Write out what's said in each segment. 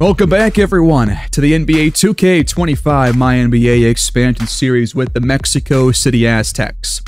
Welcome back, everyone, to the NBA 2K25 My NBA expansion series with the Mexico City Aztecs.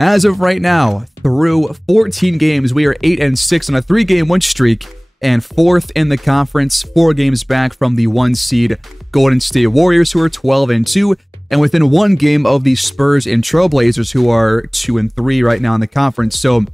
As of right now, through 14 games, we are 8 and 6 on a three game win streak and fourth in the conference, four games back from the one seed Golden State Warriors, who are 12 and 2, and within one game of the Spurs and Trailblazers, who are 2 and 3 right now in the conference. So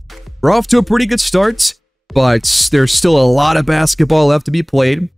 we're off to a pretty good start, but there's still a lot of basketball left to be played.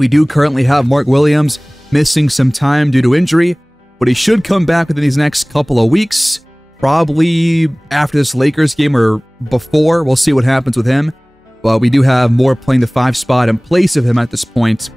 We do currently have Mark Williams missing some time due to injury, but he should come back within these next couple of weeks. Probably after this Lakers game or before. We'll see what happens with him. But we do have more playing the five spot in place of him at this point.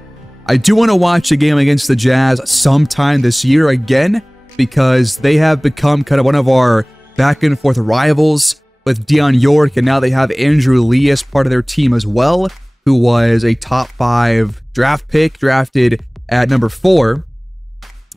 I do want to watch a game against the Jazz sometime this year again because they have become kind of one of our back and forth rivals with Dion York, and now they have Andrew Lee as part of their team as well, who was a top five draft pick, drafted at number four.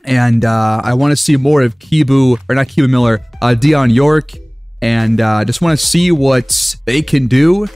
And uh, I want to see more of Kibu, or not Kibu Miller, uh, Dion York, and uh, just want to see what they can do.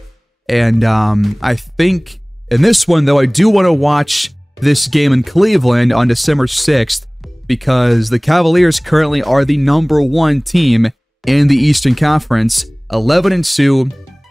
And um, I think in this one, though, I do want to watch this game in Cleveland on December 6th because the Cavaliers currently are the number one team in the Eastern Conference, 11 and 2,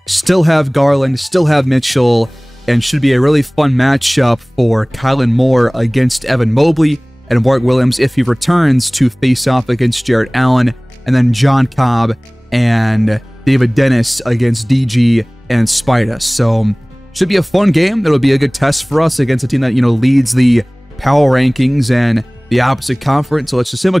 still have Garland, still have Mitchell, and should be a really fun matchup for Kylan Moore against Evan Mobley and Mark Williams if he returns to face off against Jarrett Allen, and then John Cobb and David Dennis against DG and Spida. So should be a fun game. It'll be a good test for us against a team that, you know, leads the power rankings and the opposite conference. So let's just sim a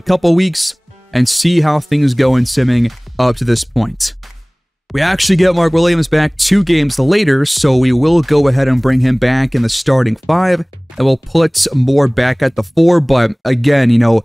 couple weeks and see how things go in simming up to this point. We actually get Mark Williams back two games later, so we will go ahead and bring him back in the starting five, and we'll put Moore back at the four. But again, you know,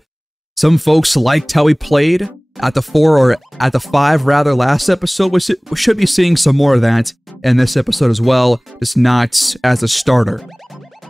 some folks liked how he played at the four or at the five rather last episode. We should be seeing some more of that in this episode as well, just not as a starter.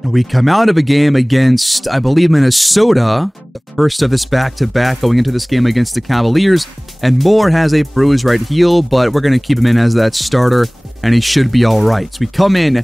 We come out of a game against, I believe, Minnesota, the first of this back-to-back -back going into this game against the Cavaliers, and Moore has a bruised right heel, but we're going to keep him in as that starter, and he should be all right. So we come in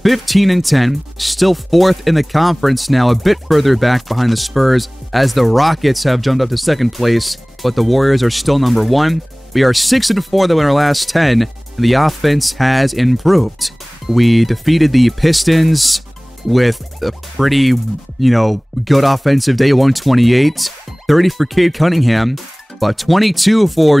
15 and 10, still fourth in the conference now, a bit further back behind the Spurs, as the Rockets have jumped up to second place, but the Warriors are still number one. We are 6 and 4 though in our last 10, and the offense has improved. We defeated the Pistons with a pretty, you know, good offensive day, 128. 30 for Cade Cunningham, but 22 for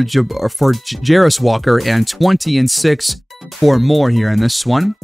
J for Jarace Walker, and 20 and 6 for Moore here in this one.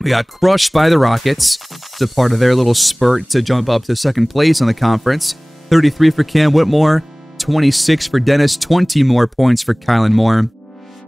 We got crushed by the Rockets. It's a part of their little spurt to jump up to second place on the conference. 33 for Cam Whitmore, 26 for Dennis, 20 more points for Kylan Moore.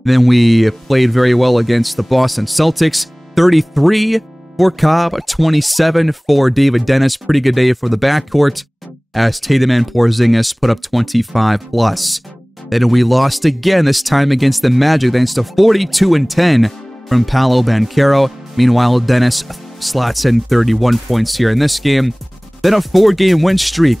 Then we played very well against the Boston Celtics. 33 for Cobb, 27 for David Dennis. Pretty good day for the backcourt as Tatum and Porzingis put up 25 plus. Then we lost again, this time against the Magic, thanks to 42 and 10 from Paolo Banchero. Meanwhile, Dennis slots in 31 points here in this game. Then a four-game win streak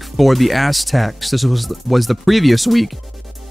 for the Aztecs. This was was the previous week.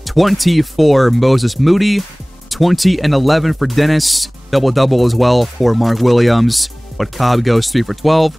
24 for Moses Moody, 20 and 11 for Dennis, double-double as well for Mark Williams, but Cobb goes 3 for 12.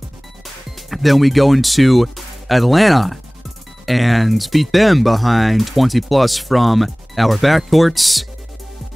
Then we go into Atlanta and beat them behind 20 plus from our backcourts.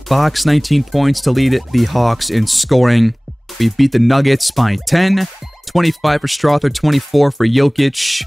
Fox 19 points to lead the Hawks in scoring. We beat the Nuggets by 10. 25 for Strawther, 24 for Jokic.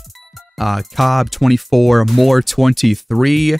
Uh, Cobb 24, Moore 23.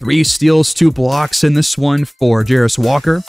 Three steals, two blocks in this one for Jarace Walker.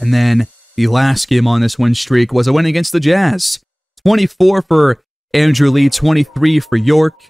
And then the last game on this win streak was a win against the Jazz. 24 for Andrew Lee, 23 for York,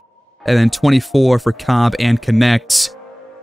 and then 24 for Cobb and Knecht.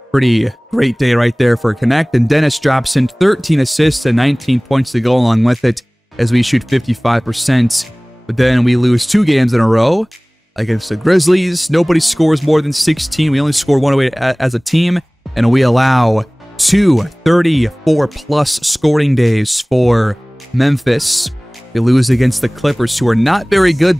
Pretty great day right there for Knecht. And Dennis drops in 13 assists and 19 points to go along with it as we shoot 55%. But then we lose two games in a row against the Grizzlies. Nobody scores more than 16. We only score one away as a team, and we allow two 34 plus scoring days for Memphis. We lose against the Clippers, who are not very good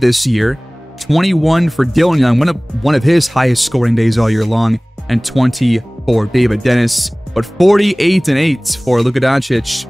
this year. 21 for Dylan Young, one of one of his highest scoring days all year long, and 20 for David Dennis, but 48 and 8 for Luka Doncic.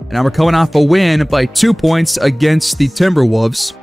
And now we're coming off a win by two points against the Timberwolves.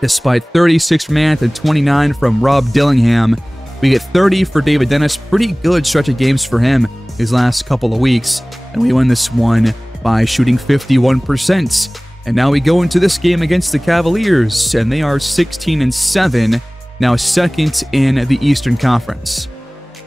Despite 36 from Ant and 29 from Rob Dillingham, we get 30 for David Dennis. Pretty good stretch of games for him his last couple of weeks. And we win this one by shooting 51%. And now we go into this game against the Cavaliers, and they are 16 and 7, now second in the Eastern Conference.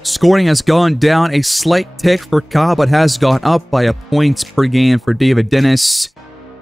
Scoring has gone down a slight tick for Cobb, but has gone up by a point per game for David Dennis.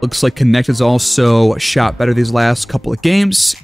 Looks like Knecht has also shot better these last couple of games.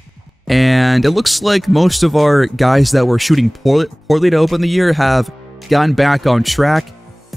And it looks like most of our guys that were shooting poorly, poorly to open the year have gotten back on track.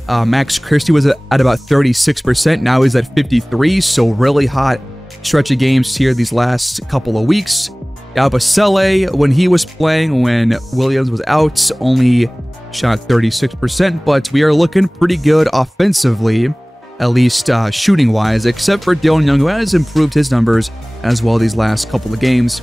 Uh, Max Christie was at about 36%. Now he's at 53, so really hot stretch of games here these last couple of weeks. Yabusele, when he was playing, when Williams was out, only shot 36%, but we are looking pretty good offensively, at least uh, shooting-wise, except for Dylan Young, who has improved his numbers as well these last couple of games.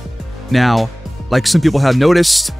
Now, like some people have noticed,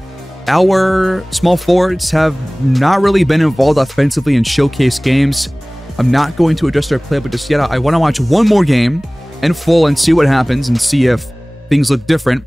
our small forwards have not really been involved offensively in showcase games. I'm not going to adjust our play, but just yet I want to watch one more game in full and see what happens and see if things look different.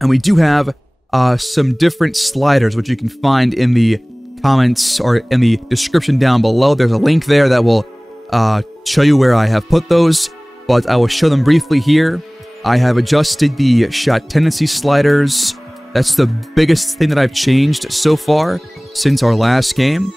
And we do have uh, some different sliders, which you can find in the comments or in the description down below. There's a link there that will uh, show you where I have put those, but I will show them briefly here. I have adjusted the shot tendency sliders. That's the biggest thing that I've changed so far since our last game.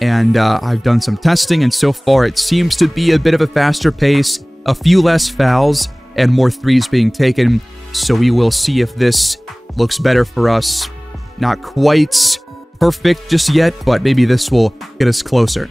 And uh, I've done some testing, and so far it seems to be a bit of a faster pace, a few less fouls, and more threes being taken. So we will see if this looks better for us. Not quite perfect just yet, but maybe this will get us closer.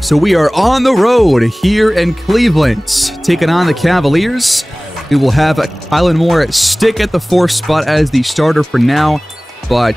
So we are on the road here in Cleveland, taking on the Cavaliers. We will have Kylan Moore stick at the fourth spot as the starter for now, but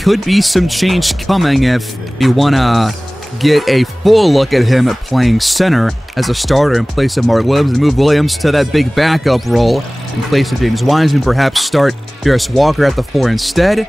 could be some change coming if you want to get a full look at him playing center as a starter in place of Mark Williams and move Williams to that big backup role in place of James Wiseman. Perhaps start Jarace Walker at the four instead.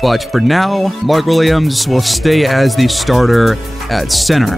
But for now, Mark Williams will stay as the starter at center.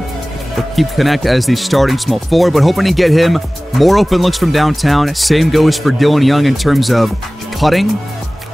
We'll keep Knecht as the starting small forward, but hoping to get him more open looks from downtown. Same goes for Dylan Young in terms of cutting.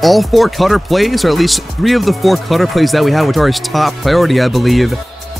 All four cutter plays, or at least three of the four cutter plays that we have, which are his top priority, I believe,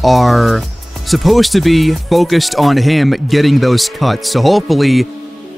are supposed to be focused on him getting those cuts. So hopefully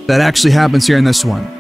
that actually happens here in this one.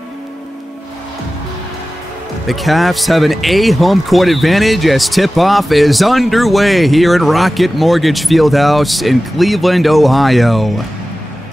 The Cavs have an A home court advantage as tip-off is underway here at Rocket Mortgage Fieldhouse in Cleveland, Ohio.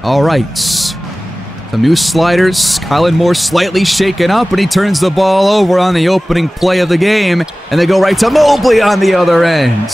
All right. Some new sliders. Kylan Moore slightly shaken up, and he turns the ball over on the opening play of the game, and they go right to Mobley on the other end.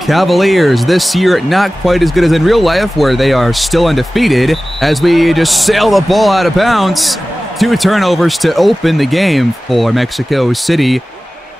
Cavaliers this year not quite as good as in real life, where they are still undefeated, as we just sail the ball out of bounds. Two turnovers to open the game for Mexico City.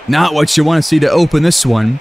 Not what you want to see to open this one,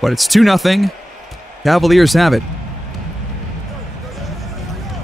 but it's 2 0. Cavaliers have it.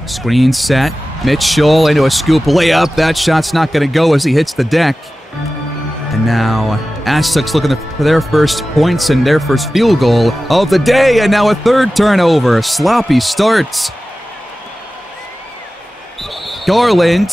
Screen set. Mitchell into a scoop layup. That shot's not going to go as he hits the deck. And now Aztecs looking for their first points and their first field goal of the day. And now a third turnover. Sloppy starts. Garland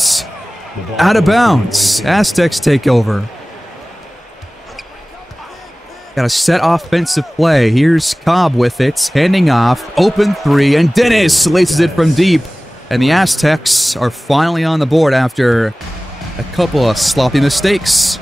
out of bounds. Aztecs take over. Got a set offensive play. Here's Cobb with it, handing off, open three, and Dennis laces it from deep. And the Aztecs are finally on the board after a couple of sloppy mistakes.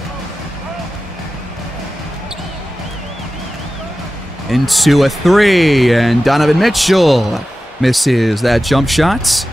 into a three, and Donovan Mitchell misses that jump shot.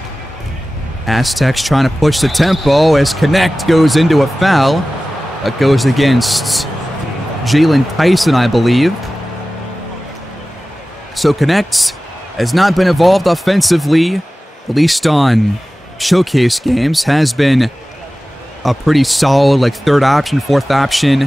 Aztecs trying to push the tempo as Knecht goes into a foul. That goes against Jaylon Tyson, I believe. So Knecht has not been involved offensively, at least on showcase games, has been a pretty solid, like, third option, fourth option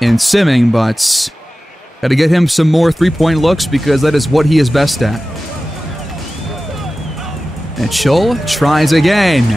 in simming, but Got to get him some more three-point looks because that is what he is best at. Mitchell tries again.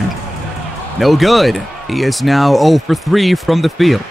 No good. He is now 0 for 3 from the field.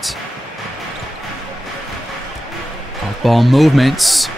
Off ball movements.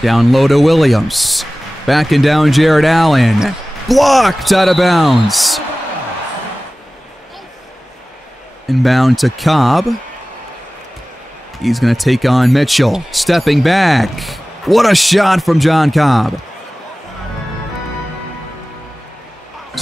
Down low to Williams. Backing down Jarrett Allen. Blocked out of bounds. Inbound to Cobb. He's going to take on Mitchell. Stepping back. What a shot from John Cobb.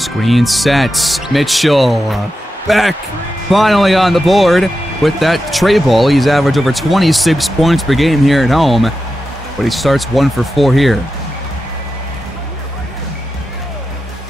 Screen sets. Mitchell uh, back finally on the board with that tray ball. He's averaged over 26 points per game here at home, but he starts one for four here.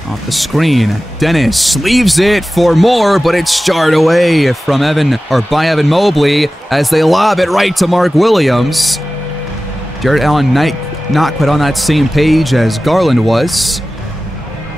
Off the screen, Dennis leaves it for more, but it's jarred away from Evan or by Evan Mobley as they lob it right to Mark Williams. Jarrett Allen not, not quite on that same page as Garland was.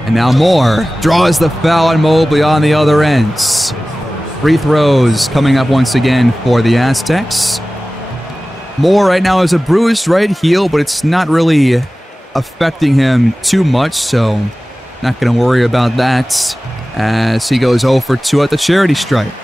And now Moore draws the foul on Mobley on the other end. Free throws coming up once again for the Aztecs. Moore right now has a bruised right heel, but it's not really affecting him too much, so not going to worry about that as he goes 0 for 2 at the charity stripe.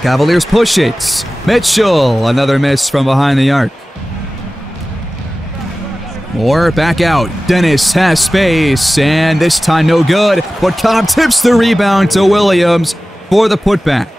Cavaliers push it. Mitchell, another miss from behind the arc. Moore back out. Dennis has space, and this time no good. But Cobb tips the rebound to Williams for the putback.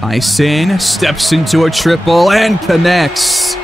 Tyson steps into a triple and connects.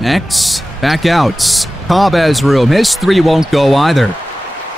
Next, back out. Cobb has room. His three won't go either.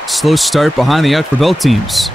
Slow start behind the arc for both teams.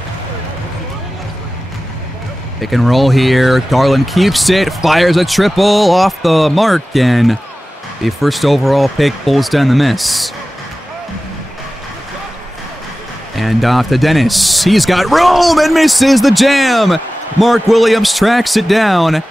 Pick and roll here. Garland keeps it, fires a triple off the mark, and the first overall pick pulls down the miss. And off to Dennis. He's got room and misses the jam. Mark Williams tracks it down.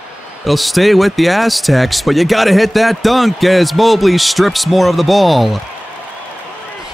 It'll stay with the Aztecs, but you gotta hit that dunk as Mobley strips more of the ball.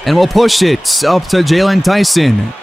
And we'll push it up to Jaylon Tyson.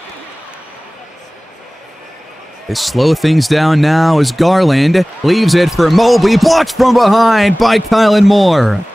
They slow things down now as Garland leaves it for Mobley, blocked from behind by Kylan Moore.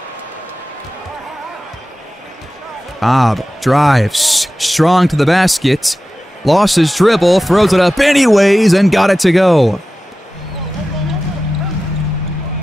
Cobb drives strong to the basket, lost his dribble, throws it up anyways, and got it to go.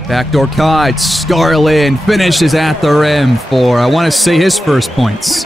Backdoor cut, Garland finishes at the rim for, I want to say, his first points.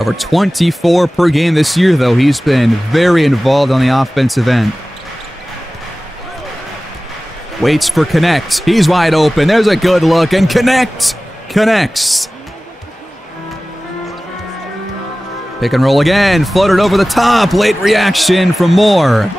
Over 24 per game this year, though. He's been very involved on the offensive end. Waits for Knecht. He's wide open. There's a good look. And Knecht connects. Pick and roll again. Floated over the top. Late reaction from Moore.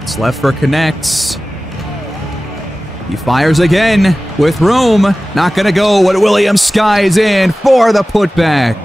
It's left for Connects. He fires again with room. Not going to go what Williams skies in for the putback.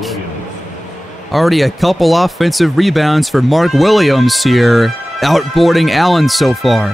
Already a couple offensive rebounds for Mark Williams here, outboarding Allen so far.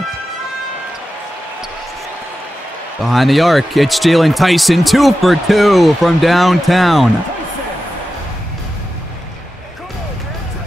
Behind the arc, it's Jaylon Tyson, two for two from downtown.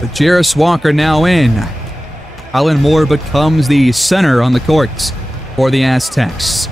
But Jarace Walker now in. Alan Moore becomes the center on the courts for the Aztecs.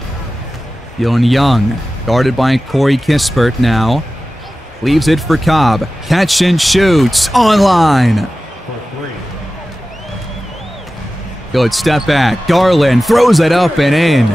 Dylan Young, guarded by Corey Kispert now. Leaves it for Cobb. Catch and shoots. Online. Good step back. Garland throws it up and in.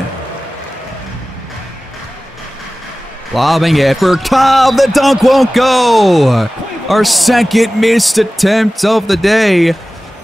Lobbing it for Cobb. The dunk won't go. Our second missed attempt of the day.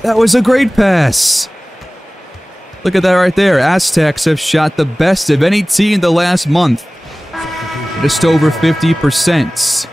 That was a great pass. Look at that right there. Aztecs have shot the best of any team the last month. Just over 50%.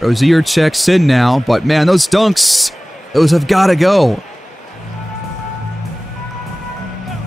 Rozier checks in now, but man, those dunks, those have got to go.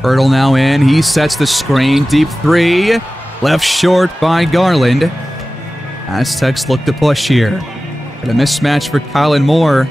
Hurdle now in. He sets the screen. Deep three. Left short by Garland. Aztecs look to push here. Got a mismatch for Kylan Moore.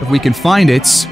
If we can find it.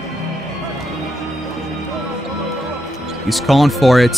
He's calling for it.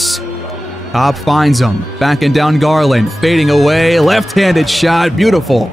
Cobb finds him. Backing down Garland. Fading away. Left-handed shot. Beautiful.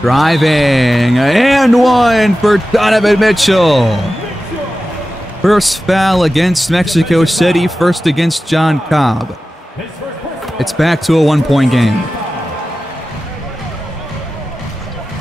Driving. And one for Donovan Mitchell. First foul against Mexico City. First against John Cobb. It's back to a one-point game.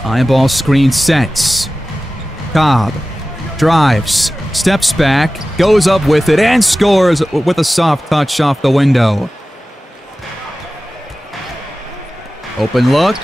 Eyeball screen sets. Cobb drives, steps back, goes up with it, and scores with a soft touch off the window. Open look.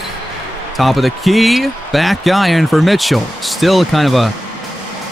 Top of the key. Back iron for Mitchell. Still kind of a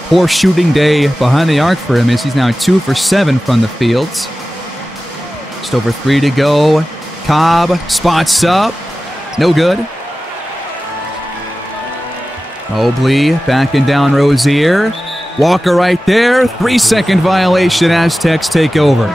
poor shooting day behind the arc for him as he's now two for seven from the fields. Just over three to go. Cobb spots up. No good. Mobley backing down Rozier. Walker right there. Three second violation. Aztecs take over.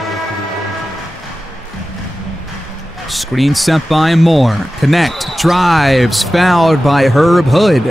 Screen sent by Moore. Knecht. Drives. Fouled by Herb Hood,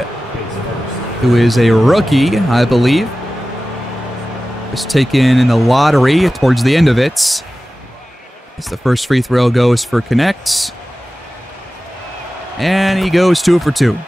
who is a rookie, I believe. Was taken in the lottery towards the end of it. As the first free throw goes for Knecht. And he goes two for two.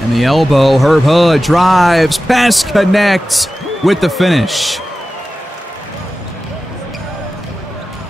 And the elbow, Herb Hood drives, pass connects with the finish.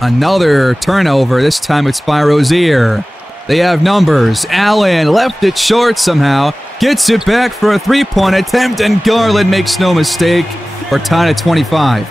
Another turnover. This time it's by Rozier. They have numbers. Allen left it short somehow. Gets it back for a three-point attempt, and Garland makes no mistake. We're tied at 25.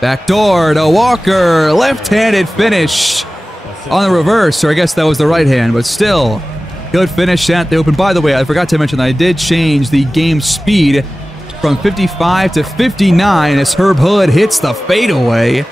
Back door to Walker. Left-handed finish on the reverse, or I guess that was the right hand, but still. Good finish at the open. By the way, I forgot to mention that I did change the game speed from 55 to 59 as Herb Hood hits the fadeaway.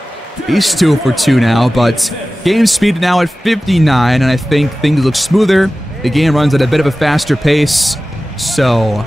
He's two for two now, but game speed now at 59, and I think things look smoother. The game runs at a bit of a faster pace, so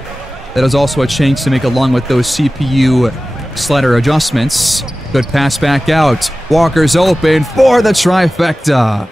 that is also a change to make along with those CPU slider adjustments. Good pass back out. Walker's open for the trifecta.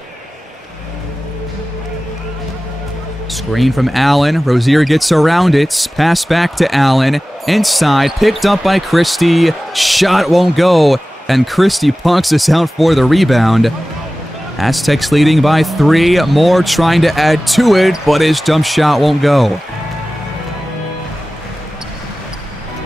Screen from Allen. Rozier gets around it. Pass back to Allen. Inside. Picked up by Christie. Shot won't go. And Christie punks us out for the rebound. Aztecs leading by three. Moore trying to add to it, but his jump shot won't go.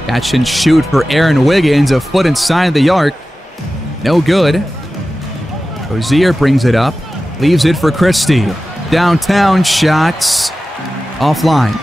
Catch and shoot for Aaron Wiggins, a foot inside the arc. No good. Rozier brings it up, leaves it for Christie. Downtown shots offline.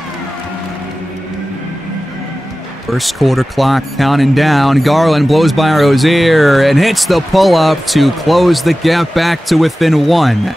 First quarter clock counting down. Garland blows by Rozier and hits the pull up to close the gap back to within one.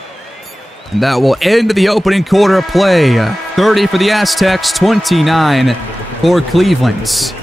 And that will end the opening quarter play. 30 for the Aztecs, 29 for Cleveland.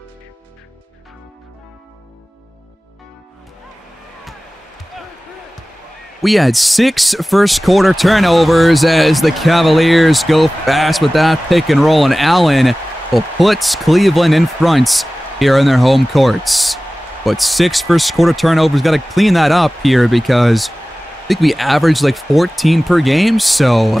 We had six first quarter turnovers as the Cavaliers go fast with that pick and roll, and Allen will put Cleveland in front here in their home courts. But six first quarter turnovers, got to clean that up here because I think we averaged like 14 per game, so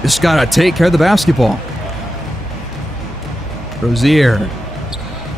just got to take care of the basketball. Rozier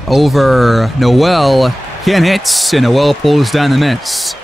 over Noel. Can't hit, and Noel pulls down the miss.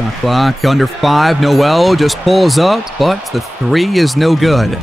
Shot clock under five. Noel just pulls up, but the three is no good.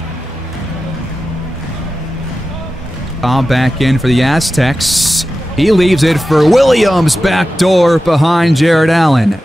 Cobb back in for the Aztecs. He leaves it for Williams. Back door behind Jarrett Allen.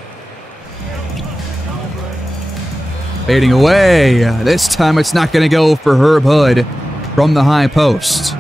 Fading away. This time it's not going to go for Herb Hood from the high post.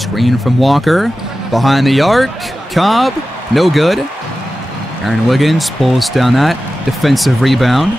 Screen from Walker. Behind the arc. Cobb. No good. Aaron Wiggins pulls down that defensive rebound.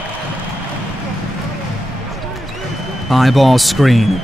High ball screen.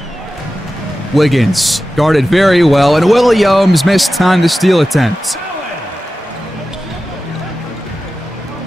Wiggins guarded very well, and Williams missed time the steal attempt.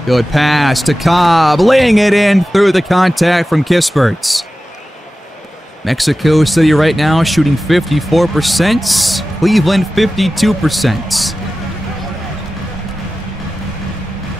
Good pass to Cobb, laying it in through the contact from Kispert. Mexico City right now shooting 54%, Cleveland 52%.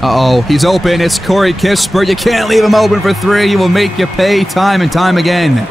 Uh-oh, he's open. It's Corey Kispert. You can't leave him open for three. He will make you pay time and time again.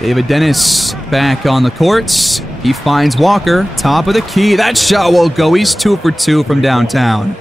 David Dennis back on the courts. He finds Walker, top of the key. That shot will go. He's two for two from downtown.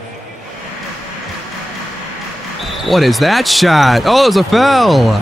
What is that shot? Oh, it's a foul.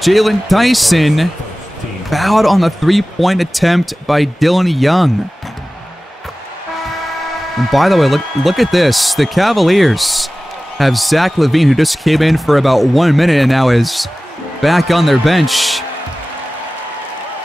Jaylon Tyson fouled on the three-point attempt by Dylan Young. And by the way, look look at this. The Cavaliers have Zach LaVine, who just came in for about one minute and now is back on their bench.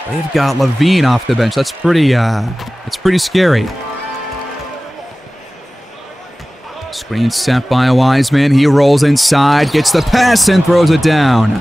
They've got LaVine off the bench. That's pretty, uh, that's pretty scary. Screen set by Wiseman. He rolls inside, gets the pass, and throws it down.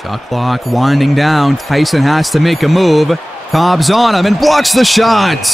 Shot clock winding down. Tyson has to make a move. Cobb's on him and blocks the shot.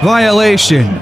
Violation.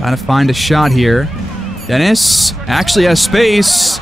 Gotta find a shot here. Dennis actually has space,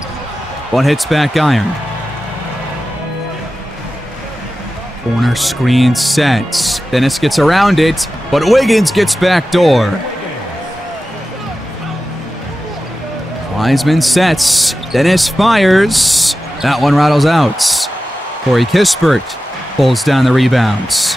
but hits back iron. Corner screen sets. Dennis gets around it, but Wiggins gets back door. Wiseman sets. Dennis fires. That one rattles out. Corey Kispert pulls down the rebounds.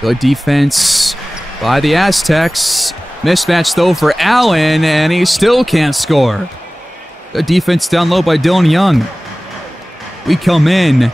Good defense by the Aztecs. Mismatch though for Allen, and he still can't score. Good defense down low by Dylan Young. We come in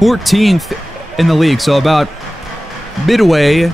14th in the league, so about midway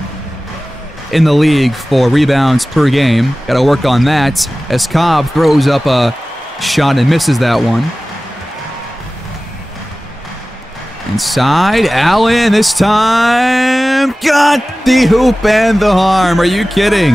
in the league for rebounds per game. Got to work on that as Cobb throws up a shot and misses that one. Inside, Allen this time got the hoop and the harm. Are you kidding?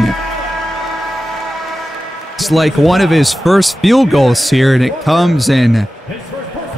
It's like one of his first field goals here, and it comes in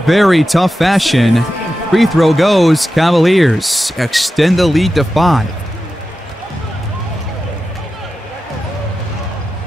very tough fashion. Free throw goes, Cavaliers extend the lead to five.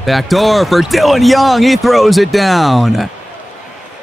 Backdoor for Dylan Young. He throws it down.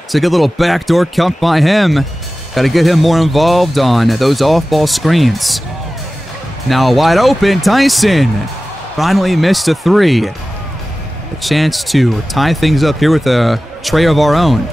It's a good little backdoor cut by him. Got to get him more involved on those off-ball screens. Now wide open, Tyson. Finally missed a three. A chance to tie things up here with a tray of our own.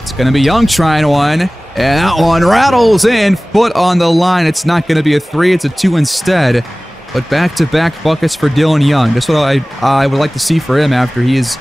It's going to be Young trying one. And that one rattles in. Foot on the line. It's not going to be a three. It's a two instead. But back-to-back buckets for Dylan Young. That's what I, I would like to see for him after he is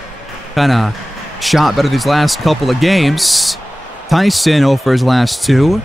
kind of shot better these last couple of games. Tyson oh over his last two.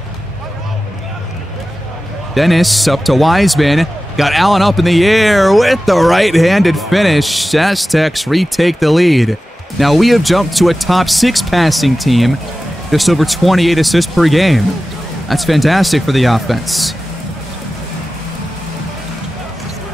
Dennis up to Wiseman. Got Allen up in the air with the right-handed finish. Aztecs retake the lead. Now we have jumped to a top six passing team. Just over 28 assists per game. That's fantastic for the offense.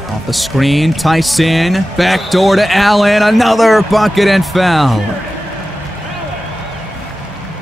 Off the screen, Tyson. Backdoor to Allen. Another bucket and foul.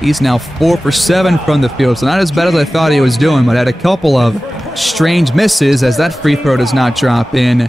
He's now 4 for 7 from the field, so not as bad as I thought he was doing, but had a couple of strange misses as that free throw does not drop in.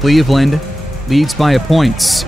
Cleveland leads by a point.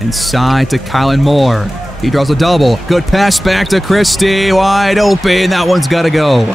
Inside to Kylan Moore. He draws a double. Good pass back to Christie. Wide open. That one's got to go.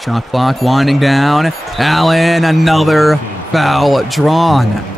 Shot clock winding down. Allen, another foul drawn.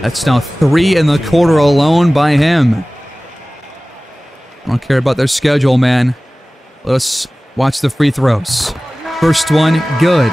That's now three in the quarter alone by him. I don't care about their schedule, man. Let us watch the free throws. First one, good.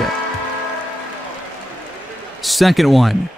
Second one,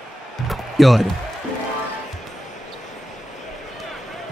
good.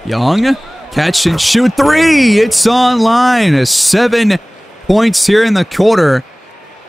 Young, catch and shoot three. It's online. Seven points here in the quarter.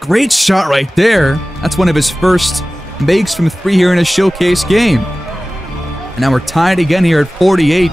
Great shot right there. That's one of his first makes from three here in a showcase game. And now we're tied again here at 48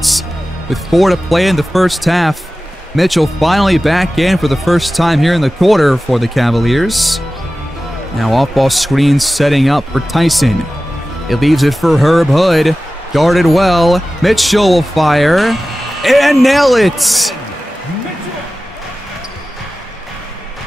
with four to play in the first half. Mitchell finally back in for the first time here in the quarter for the Cavaliers. Now off-ball screen setting up for Tyson. It leaves it for Herb Hood. Guarded well. Mitchell will fire and nail it.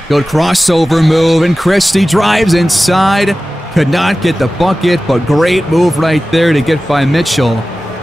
Good crossover move, and Christie drives inside. Could not get the bucket, but great move right there to get by Mitchell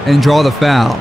and draw the foul.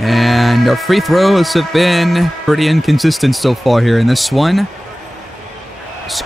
And our free throws have been pretty inconsistent so far here in this one.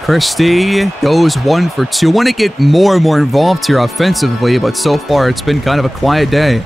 Christie goes one for two. Want to get more and more involved here offensively, but so far it's been kind of a quiet day.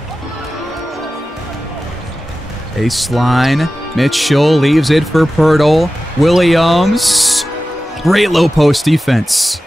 Baseline. Mitchell leaves it for Poeltl. Williams Great low post defense.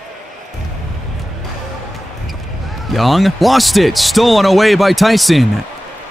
Young lost it. Stolen away by Tyson.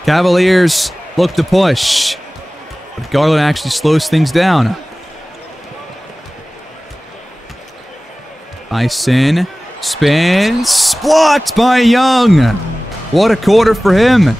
Cavaliers look to push. But Garland actually slows things down. Tyson spins. Blocked by Young. What a quarter for him.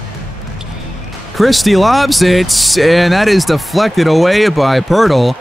Christie lobs it, and that is deflected away by Poeltl.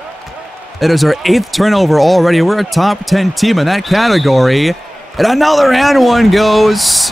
That is our eighth turnover already. We're a top 10 team in that category. And another and one goes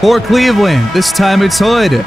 for Cleveland. This time it's Hood.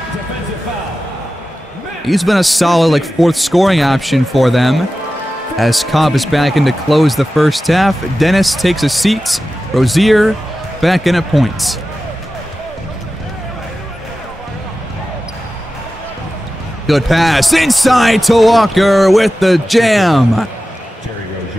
He's been a solid like fourth scoring option for them. As Cobb is back in to close the first half, Dennis takes a seat. Rozier back in at points. Good pass inside to Walker with the jam.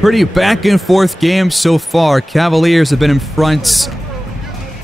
Pretty back and forth game so far. Cavaliers have been in front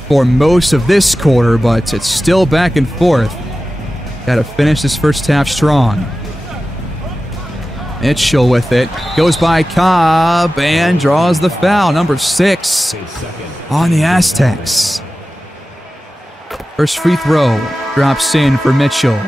for most of this quarter, but it's still back and forth. Got to finish this first half strong. Mitchell with it. Goes by Cobb and draws the foul. Number six on the Aztecs. First free throw drops in for Mitchell.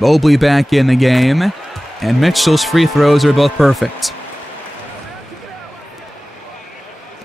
Mobley back in the game. And Mitchell's free throws are both perfect.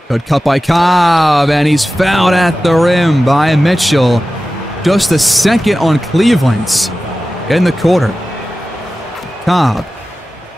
Good cut by Cobb, and he's fouled at the rim by Mitchell. Just a second on Cleveland's in the quarter. Cobb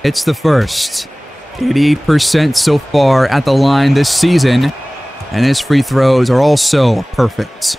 it's the first. 88% so far at the line this season, and his free throws are also perfect.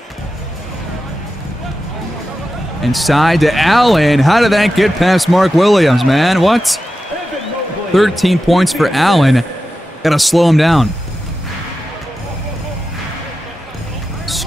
Inside to Allen. How did that get past Mark Williams, man? What? 13 points for Allen. Gotta slow him down.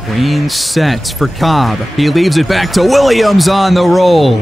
Screen sets for Cobb. He leaves it back to Williams on the roll.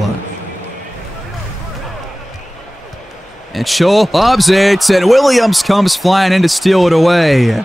And Shaw lobs it, and Williams comes flying in to steal it away.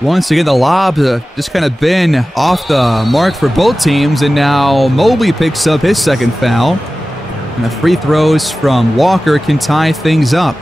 Once again, the lob uh, just kind of been off the mark for both teams, and now Mobley picks up his second foul. And the free throws from Walker can tie things up.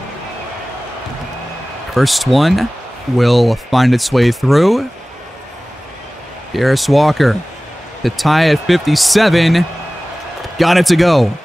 First one will find its way through. Jarace Walker to tie at 57. Got it to go.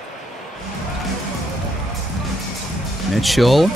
Mitchell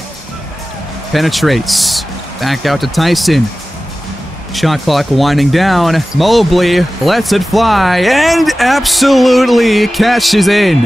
penetrates. Back out to Tyson. Shot clock winding down. Mobley lets it fly and absolutely catches in.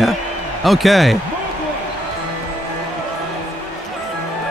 Okay.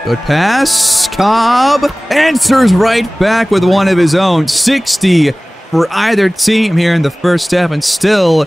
Good pass. Cobb answers right back with one of his own. 60 for either team here in the first half and still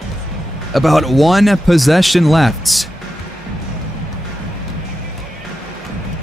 about one possession left.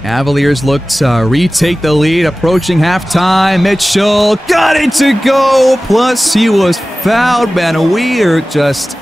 Cavaliers look to uh, retake the lead, approaching halftime. Mitchell got it to go. Plus, he was fouled, man. We are just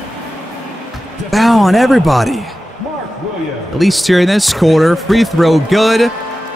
fouling everybody. At least here in this quarter. Free throw good.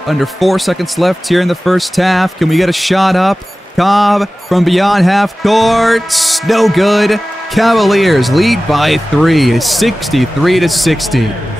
Under four seconds left here in the first half. Can we get a shot up? Cobb from beyond half court. No good. Cavaliers lead by three, 63 to 60.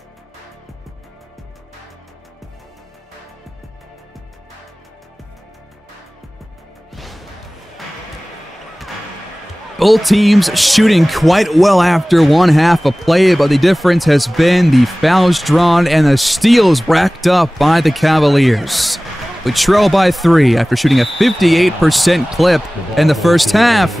Both teams shooting quite well after one half of play, but the difference has been the fouls drawn and the steals racked up by the Cavaliers. We trail by three after shooting a 58% clip in the first half,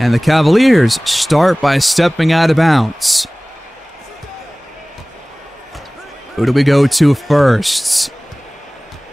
and the Cavaliers start by stepping out of bounds. Who do we go to first?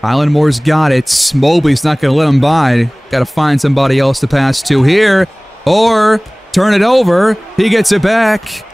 Kylan Moore's got it. Mobley's not going to let him by. Got to find somebody else to pass to here. Or turn it over. He gets it back.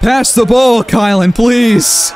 Pass the ball, Kylan, please.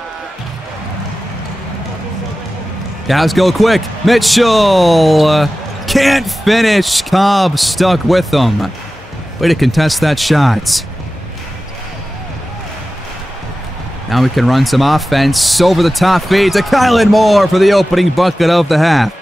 Cavs go quick. Mitchell. Uh, can't finish. Cobb stuck with them. Way to contest that shot. Now we can run some offense over the top fade to Kylan Moore for the opening bucket of the half.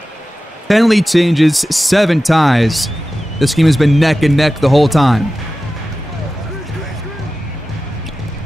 Penalty changes, seven ties. This game has been neck and neck the whole time.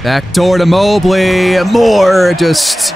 Back door to Mobley. Moore just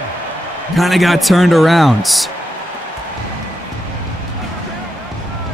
kind of got turned around.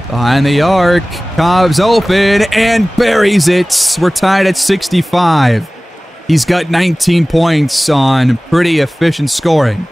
Behind the arc, Cobb's open and buries it. We're tied at 65. He's got 19 points on pretty efficient scoring.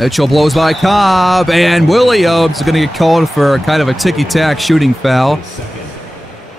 Mitchell blows by Cobb, and Williams is going to get called for kind of a ticky-tack shooting foul.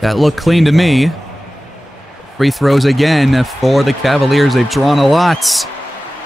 That looked clean to me. Free throws again for the Cavaliers. They've drawn a lot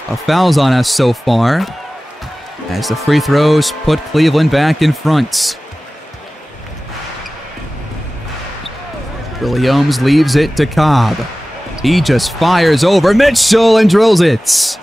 of fouls on us so far. As the free throws put Cleveland back in front. Williams leaves it to Cobb. He just fires over Mitchell and drills it.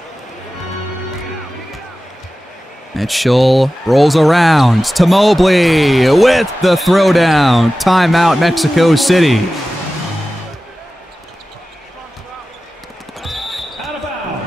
Mitchell rolls around to Mobley with the throwdown. Timeout, Mexico City.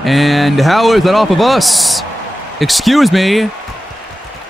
And how is that off of us? Excuse me.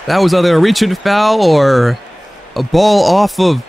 That was either a reaching foul or a ball off of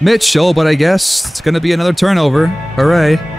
Mitchell, but I guess it's going to be another turnover. Hooray.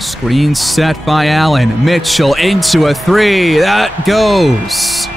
Screen set by Allen. Mitchell into a three. That goes.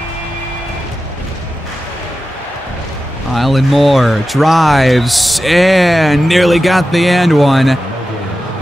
Kylan Moore drives and nearly got the end one.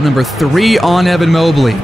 Number three on Evan Mobley.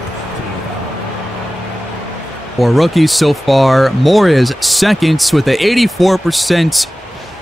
For rookies so far, Moore is second with the 84%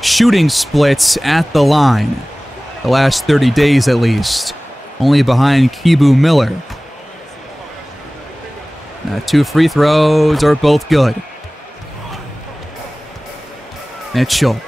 shooting splits at the line. The last 30 days at least. Only behind Kibu Miller. Now, two free throws are both good. Mitchell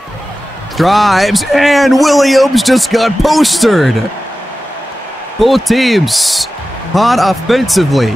drives, and Williams just got postered. Both teams hot offensively,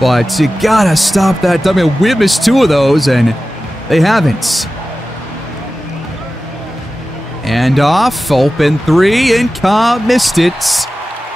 but you gotta stop that. I mean, we missed two of those, and they haven't. And off, open three, and Cobb missed it.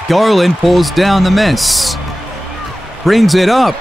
Garland pulls down the miss. Brings it up.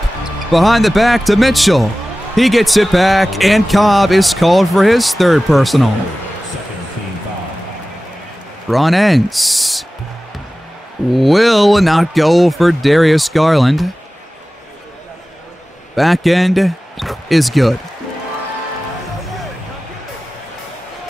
Behind the back to Mitchell. He gets it back, and Cobb is called for his third personal. Run ends. Will not go for Darius Garland. Back end is good.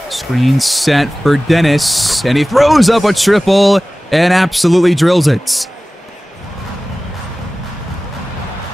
Screen set for Dennis, and he throws up a triple and absolutely drills it.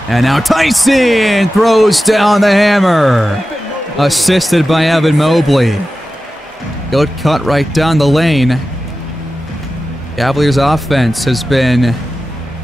And now Tyson throws down the hammer, assisted by Evan Mobley. Good cut right down the lane. Cavaliers offense has been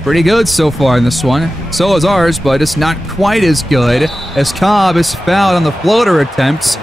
pretty good so far in this one. So is ours, but it's not quite as good as Cobb is fouled on the floater attempts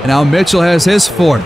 and now Mitchell has his fourth.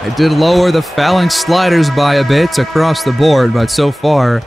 I did lower the fouling sliders by a bit across the board, but so far,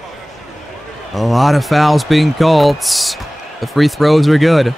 a lot of fouls being called. The free throws are good.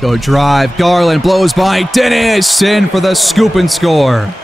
Go drive. Garland blows by Dennis in for the scoop and score.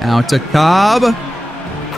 Out to Cobb.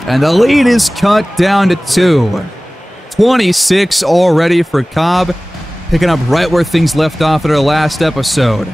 And the lead is cut down to two. 26 already for Cobb, picking up right where things left off at our last episode.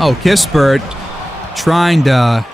Oh, Kispert trying to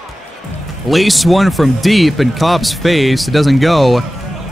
lace one from deep in Cobb's face. It doesn't go.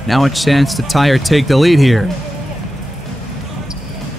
Now a chance to tie or take the lead here.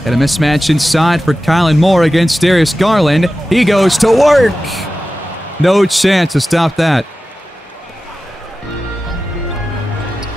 Got a mismatch inside for Kylan Moore against Darius Garland. He goes to work. No chance to stop that.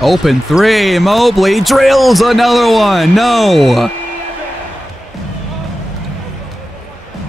Open three. Mobley drills another one. No.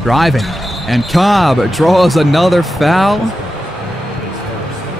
Driving. And Cobb draws another foul.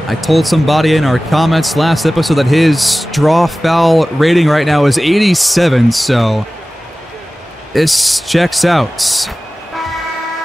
I told somebody in our comments last episode that his draw foul rating right now is 87, so this checks out.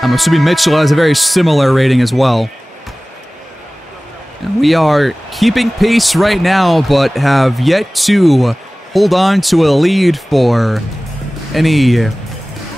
I'm assuming Mitchell has a very similar rating as well. And we are keeping pace right now, but have yet to hold on to a lead for any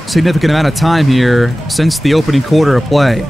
significant amount of time here since the opening quarter of play.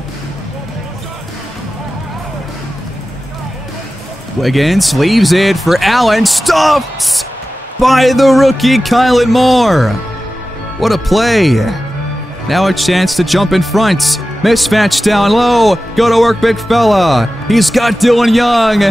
Wiggins leaves it for Allen. Stuffed by the rookie Kylan Moore. What a play. Now a chance to jump in front. Mismatch down low. Go to work, big fella. He's got Dylan Young.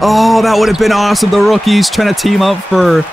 Oh, that would have been awesome. The rookies trying to team up for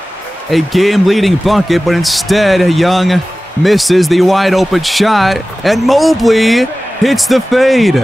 a game-leading bucket, but instead Young misses the wide open shot, and Mobley hits the fade.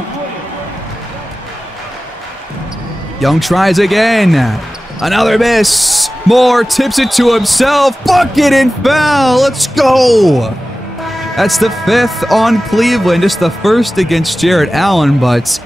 Young tries again. Another miss. Moore tips it to himself. Bucket and foul. Let's go. That's the fifth on Cleveland. Just the first against Jarrett Allen, but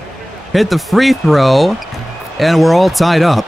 hit the free throw, and we're all tied up.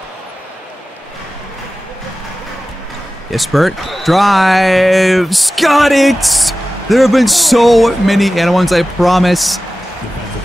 Kispert drives. Got it. There have been so many and ones, I promise.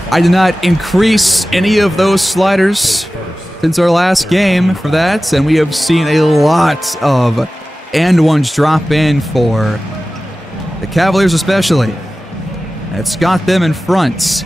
I did not increase any of those sliders since our last game for that, and we have seen a lot of and ones drop in for the Cavaliers especially. That's got them in front.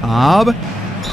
Cobb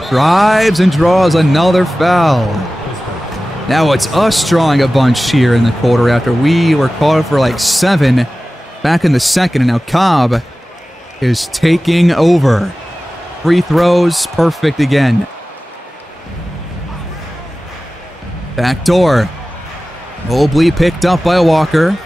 drives and draws another foul. Now it's us drawing a bunch here in the quarter after we were called for like seven back in the second, and now Cobb is taking over. Free throws, perfect again. Back door. Mobley picked up by Walker.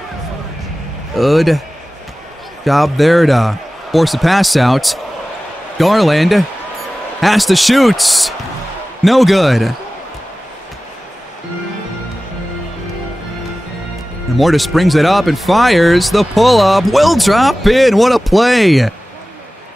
Good job there to force a pass out. Garland has to shoot. No good. And Mortis brings it up and fires. The pull-up will drop in. What a play.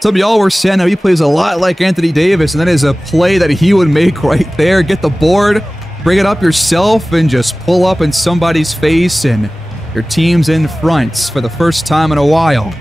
Some of y'all were saying that he plays a lot like Anthony Davis, and that is a play that he would make right there. Get the board, bring it up yourself, and just pull up in somebody's face, and your team's in front for the first time in a while.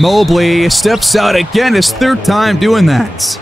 Mobley steps out again, his third time doing that.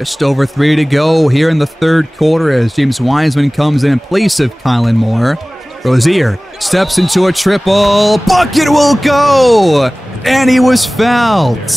Just over three to go here in the third quarter as James Wiseman comes in in place of Kylan Moore. Rozier steps into a triple. Bucket will go! And he was fouled.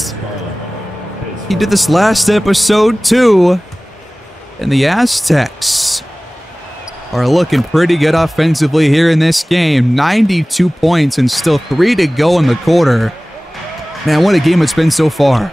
He did this last episode too. And the Aztecs are looking pretty good offensively here in this game. 92 points and still three to go in the quarter. Man, what a game it's been so far.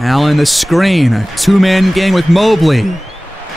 Allen the screen. A Two-man gang with Mobley.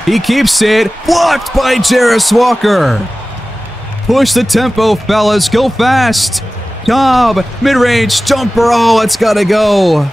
He keeps it. Blocked by Jarace Walker. Push the tempo, fellas. Go fast. Cobb, mid-range jumper. Oh, it's got to go.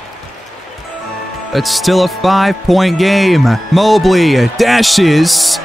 It's still a five-point game. Mobley dashes.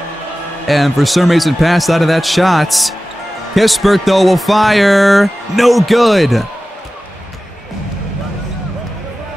And for some reason, passed out of that shot. Kispert, though, will fire. No good.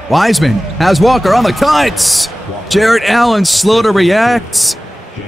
Wiseman has Walker on the cuts. Jarrett Allen slow to react.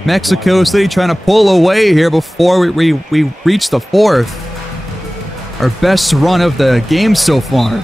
Mexico City trying to pull away here before we, we, we reach the fourth. Our best run of the game so far.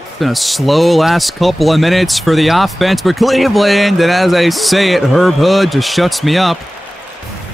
It's been a slow last couple of minutes for the offense for Cleveland. And as I say it, Herb Hood just shuts me up.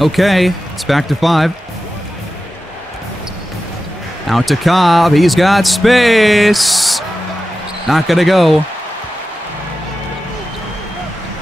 Okay, it's back to five. Out to Cobb. He's got space. Not going to go.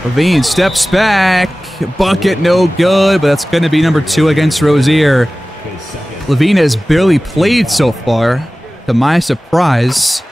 LaVine steps back. Bucket no good, but that's going to be number two against Rozier. LaVine has barely played so far, to my surprise.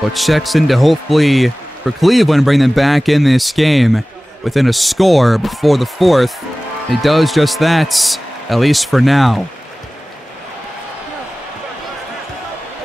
But checks in to hopefully, for Cleveland, bring them back in this game within a score before the fourth. He does just that, at least for now.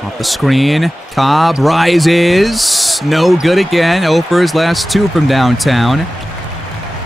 Off the screen. Cobb rises. No good again. Oh Over his last two from downtown.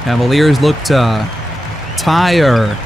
Cavaliers look to tire.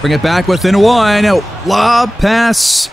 Bring it back within one. Lob pass.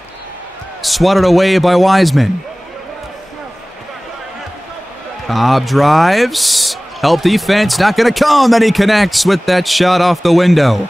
Swatted away by Wiseman. Cobb drives. Help defense. Not going to come. And he connects with that shot off the window.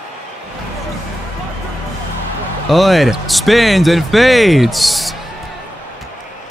Hood spins and fades.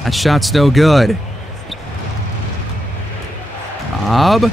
That shot's no good. Cobb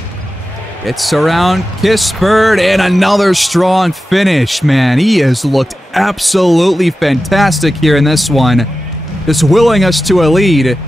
gets around Kispert and another strong finish, man. He has looked absolutely fantastic here in this one. Just willing us to a lead.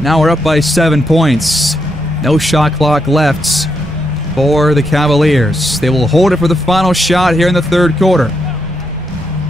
Now we're up by seven points. No shot clock left for the Cavaliers. They will hold it for the final shot here in the third quarter.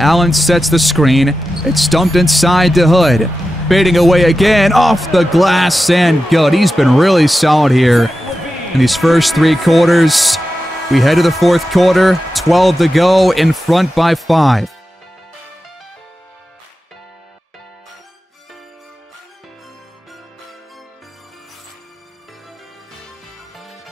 Allen sets the screen. It's dumped inside to Hood. Fading away again off the glass and good. He's been really solid here in these first three quarters. We head to the fourth quarter, 12 to go, in front by five.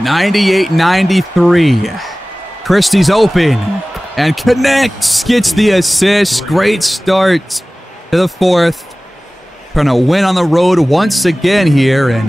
Ninety-eight, ninety-three. Christie's open and connects, gets the assist. Great start to the fourth. Trying to win on the road once again here and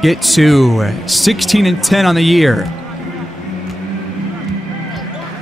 get to 16 and 10 on the year.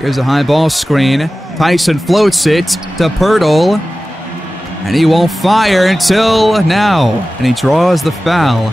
Here's a high ball screen. Tyson floats it to Poeltl. And he won't fire until now. And he draws the foul.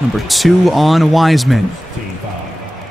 Number two on Wiseman.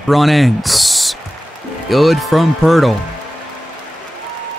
Run ends. Good from Poeltl.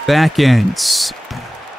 Back ends.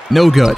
No good.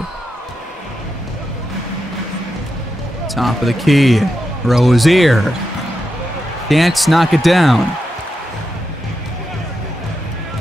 Top of the key. Rozier. Can't knock it down.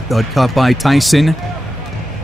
Good cut by Tyson.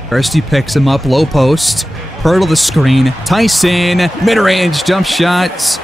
First he picks him up, low post. Poeltl the screen. Tyson, mid-range jump shots.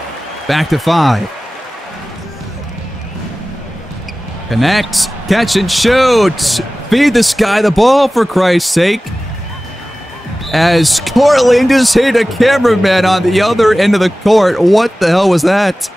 Back to five. Connect, catch and shoot. Feed this guy the ball for Christ's sake as Cortland just hit a cameraman on the other end of the court. What the hell was that?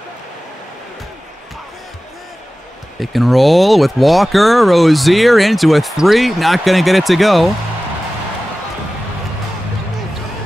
They can roll with Walker, Rozier into a three. Not going to get it to go.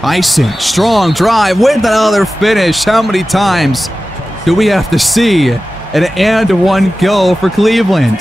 Ison, strong drive with another finish. How many times do we have to see an and one go for Cleveland?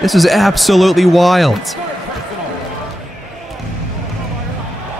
This is absolutely wild.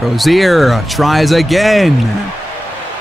Rozier tries again.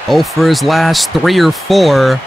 Oh, for his last three or four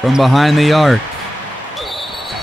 from behind the arc.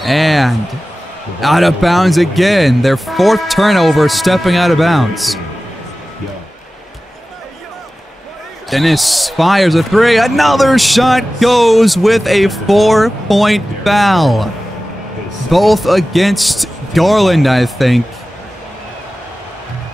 And out of bounds again. Their fourth turnover stepping out of bounds. Dennis fires a three. Another shot goes with a four point foul. Both against Garland, I think.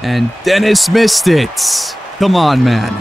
And Dennis missed it. Come on, man.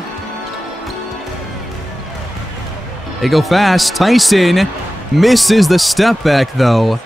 They go fast. Tyson misses the step back, though.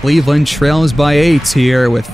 Cleveland trails by eight here with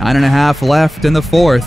nine and a half left in the fourth.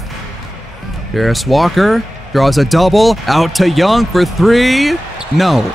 Jarace Walker draws a double. Out to Young for three. No.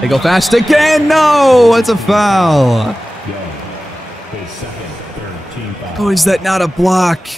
They go fast again. No, it's a foul. Oh, is that not a block?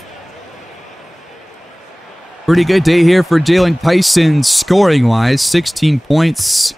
Pretty good day here for Jaylon Tyson scoring wise. 16 points.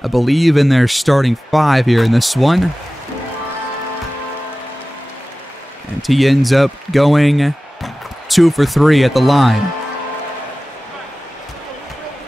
I believe in their starting five here in this one. And he ends up going two for three at the line.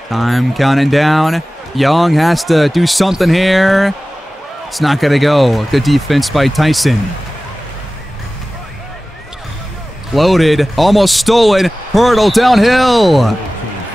Time counting down. Young has to do something here. It's not going to go. Good defense by Tyson. Loaded, almost stolen. Poeltl downhill.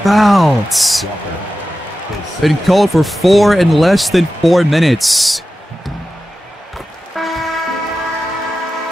Bounce. Been called for four in less than four minutes.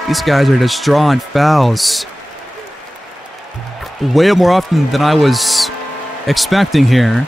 These guys are just drawing fouls. Way more often than I was expecting here.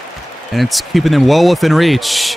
And it's keeping them well within reach.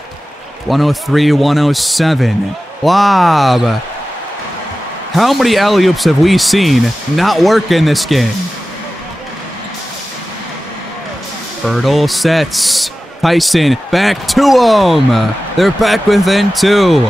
103, 107. Lob. How many alley-oops have we seen not work in this game? Poeltl sets. Tyson back to him. They're back within two.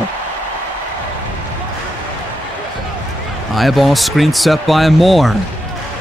Eyeball screen set by Moore.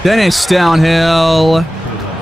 Dennis downhill.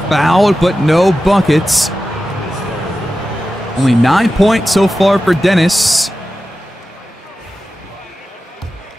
Fouled, but no buckets. Only nine points so far for Dennis.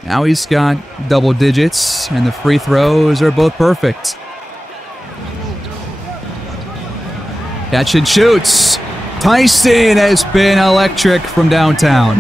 Now he's got double digits, and the free throws are both perfect. Catch and shoots. Tyson has been electric from downtown.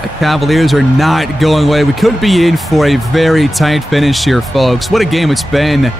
The Cavaliers are not going away. We could be in for a very tight finish here, folks. What a game it's been.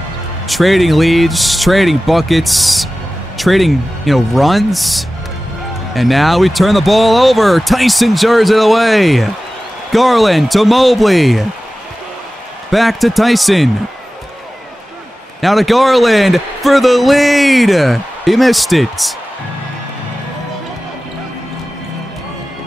Trading leads, trading buckets, trading, you know, runs. And now we turn the ball over. Tyson jars it away. Garland to Mobley. Back to Tyson. Now to Garland for the lead. He missed it.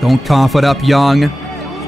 Don't cough it up, Young.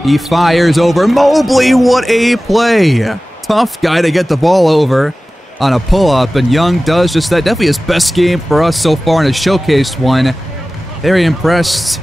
He fires over Mobley. What a play. Tough guy to get the ball over on a pull-up, and Young does just that. Definitely his best game for us so far in a showcase one. Very impressed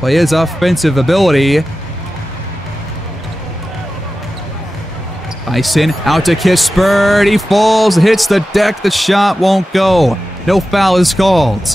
by his offensive ability. Tyson out to Kispert. He falls, hits the deck. The shot won't go. No foul is called.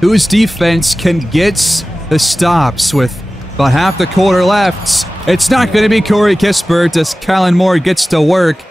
Whose defense can get the stops with about half the quarter left? It's not going to be Corey Kispert as Kylan Moore gets to work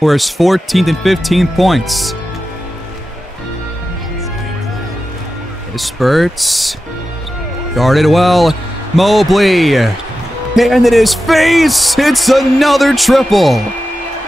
for his 14th and 15th points. Kispert guarded well. Mobley hand in his face. It's another triple.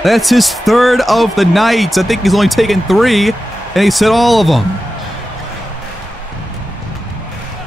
That's his third of the night. I think he's only taken three, and he said all of them.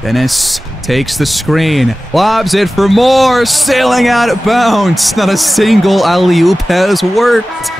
Dennis takes the screen, lobs it for more, sailing out of bounds. Not a single alley-oop has worked.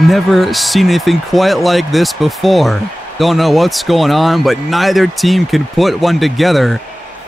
Never seen anything quite like this before. Don't know what's going on, but neither team can put one together,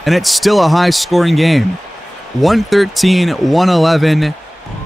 and it's still a high-scoring game. 113, 111,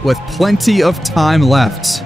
with plenty of time left.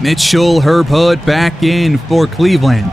Mitchell Herb Hood back in for Cleveland.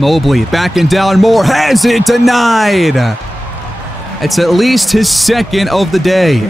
Mobley backing down. Moore has it denied. It's at least his second of the day.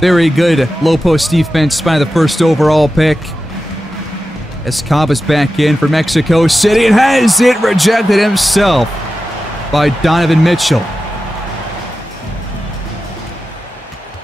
Very good low post defense by the first overall pick. As Cobb is back in for Mexico City and has it rejected himself by Donovan Mitchell.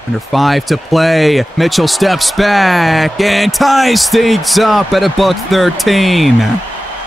Under five to play. Mitchell steps back and ties things up at a buck 13.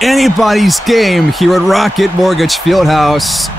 Anybody's game here at Rocket Mortgage Fieldhouse.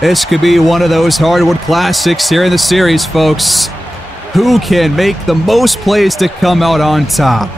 This could be one of those hardwood classics here in the series, folks. Who can make the most plays to come out on top?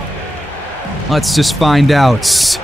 Let's just find out.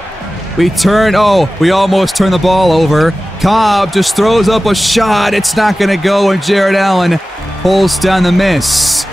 We turn, oh, we almost turn the ball over. Cobb just throws up a shot. It's not going to go, and Jarrett Allen pulls down the miss.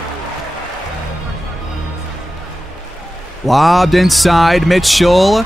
Lobbed inside, Mitchell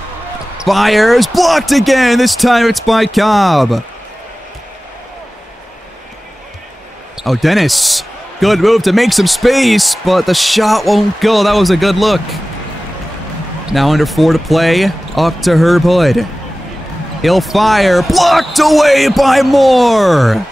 fires, blocked again. This time it's by Cobb. Oh, Dennis. Good move to make some space, but the shot won't go. That was a good look. Now under four to play. Up to Herb Hood. He'll fire. Blocked away by Moore.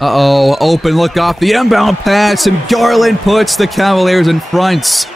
Uh-oh. Open look off the inbound pass, and Garland puts the Cavaliers in front.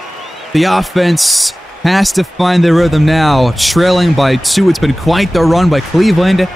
The offense has to find their rhythm now. Trailing by two. It's been quite the run by Cleveland.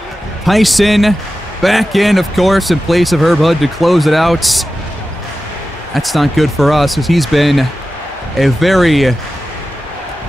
Tyson back in, of course, in place of Herb Hood to close it out. That's not good for us because he's been a very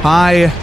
high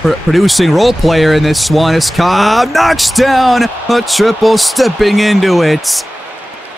pr producing role player in this one as Cobb knocks down a triple, stepping into it.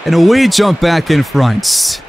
And we jump back in front.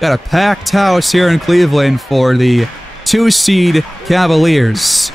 Got a packed house here in Cleveland for the two seed Cavaliers.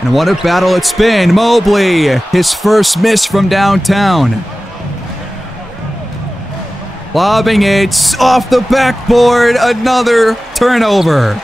And what a battle it's been. Mobley, his first miss from downtown. Lobbing it off the backboard. Another turnover.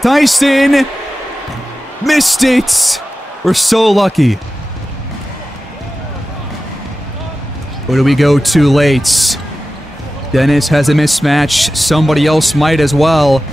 Tyson missed it. We're so lucky. Or do we go too late? Dennis has a mismatch. Somebody else might as well.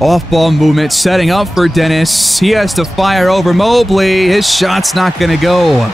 Off-ball movement setting up for Dennis. He has to fire over Mobley. His shot's not going to go.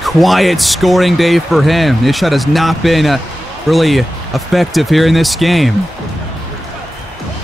Quiet scoring day for him. This shot has not been uh, really effective here in this game.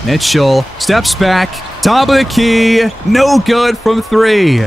Mitchell steps back, top of the key, no good from three.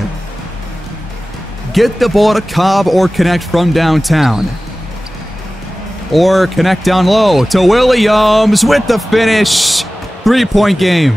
Get the ball to Cobb or connect from downtown. Or connect down low to Williams with the finish. Three point game.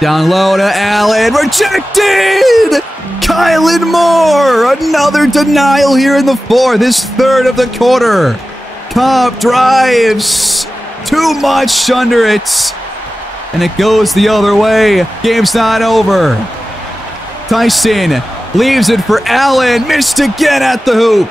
Down low to Allen. Rejected! Kylan Moore! Another denial here in the fourth. This third of the quarter. Cobb drives. Too much under it. And it goes the other way. Game's not over. Tyson leaves it for Allen. Missed again at the hoop.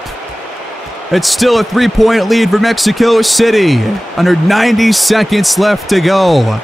It's still a three point lead for Mexico City. Under 90 seconds left to go.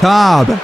Cobb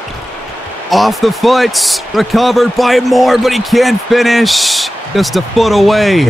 off the foot, recovered by Moore, but he can't finish. Just a foot away.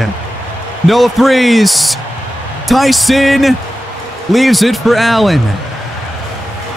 No threes. Tyson leaves it for Allen.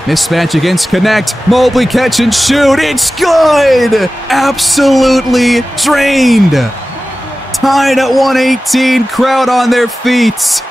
Mismatch against Knecht. Mobley catch and shoot. It's good. Absolutely drained. Tied at 118. Crowd on their feet.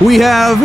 We have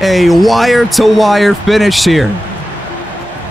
a wire to wire finish here.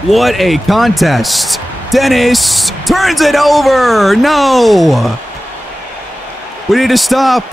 What a contest. Dennis turns it over. No. We need to stop.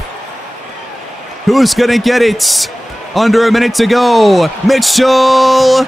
Who's going to get it? Under a minute to go. Mitchell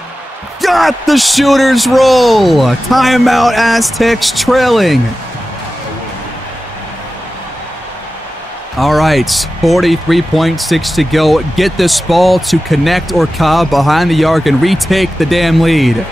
got the shooter's roll. Timeout Aztecs trailing. All right, 43.6 to go. Get this ball to Knecht or Cobb behind the arc and retake the damn lead.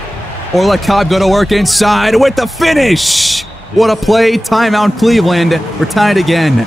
Or let Cobb go to work inside with the finish. What a play. Timeout Cleveland. We're tied again.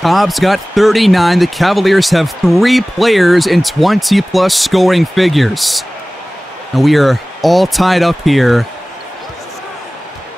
Cobb's got 39. The Cavaliers have three players in 20 plus scoring figures. And we are all tied up here.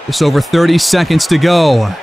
Just over 30 seconds to go.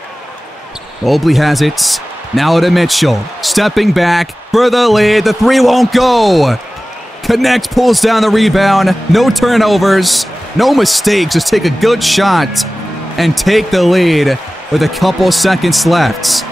Mobley has it. Now to Mitchell. Stepping back for the lead. The three won't go. Knecht pulls down the rebound. No turnovers. No mistakes. Just take a good shot and take the lead with a couple seconds left.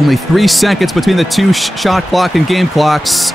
Only three seconds between the two sh shot clock and game clocks.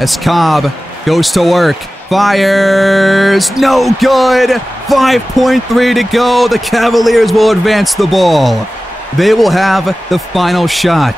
As Cobb goes to work. Fires. No good. 5.3 to go. The Cavaliers will advance the ball. They will have the final shot.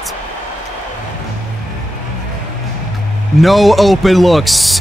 No open looks.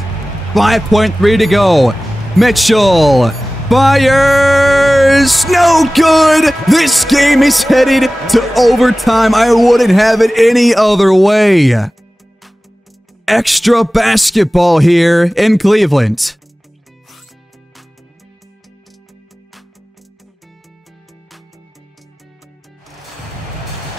5.3 to go. Mitchell fires. No good. This game is headed to overtime. I wouldn't have it any other way. Extra basketball here in Cleveland.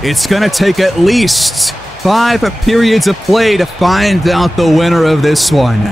It's going to take at least five periods of play to find out the winner of this one.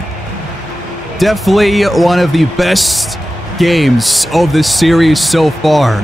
Definitely one of the best games of this series so far.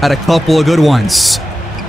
Had a couple of good ones.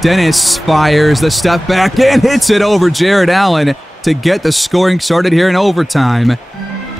Dennis fires the step back and hits it over Jarrett Allen to get the scoring started here in overtime.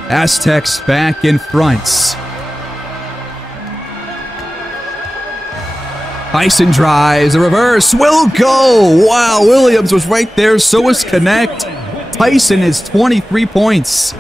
Aztecs back in front. Tyson drives, a reverse will go. Wow, Williams was right there, so was Knecht. Tyson is 23 points.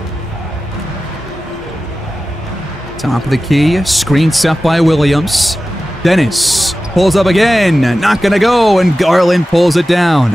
Top of the key, screen set by Williams. Dennis pulls up again, not gonna go, and Garland pulls it down.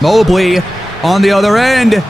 Mobley on the other end,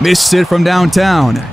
missed it from downtown.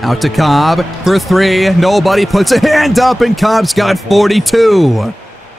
Out to Cobb for three. Nobody puts a hand up, and Cobb's got 42.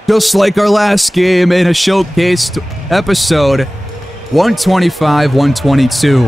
Just like our last game in a showcased episode 125 122.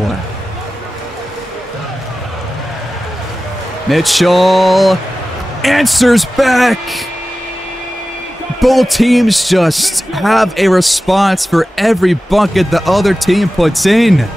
Mitchell answers back. Both teams just have a response for every bucket the other team puts in.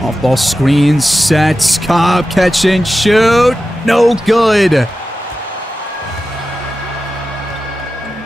Off ball screen, sets, Cobb, catch and shoot. No good.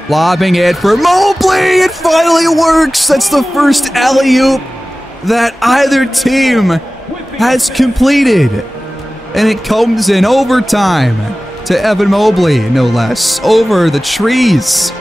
Lobbing it for Mobley. It finally works. That's the first alley oop that either team has completed. And it comes in overtime to Evan Mobley, no less, over the trees.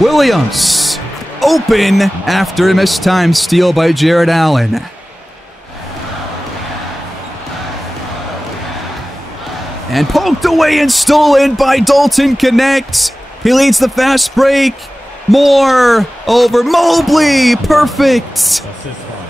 Williams open after a missed time steal by Jarrett Allen. And poked away and stolen by Dalton Knecht. He leads the fast break. Moore over Mobley. Perfect.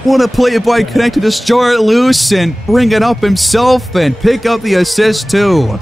Want to play by Knecht to just jar it loose and bring it up himself and pick up the assist too.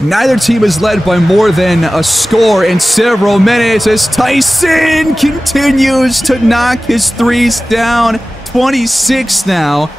Neither team is led by more than a score in several minutes as Tyson continues to knock his threes down. 26 now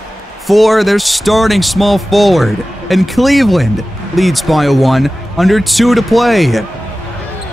for their starting small forward. And Cleveland leads by one, under two to play.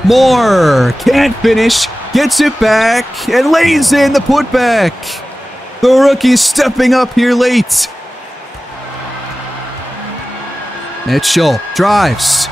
Moore can't finish, gets it back, and lays in the putback. The rookie stepping up here late. Mitchell drives,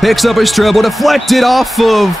picks up his dribble, deflected off of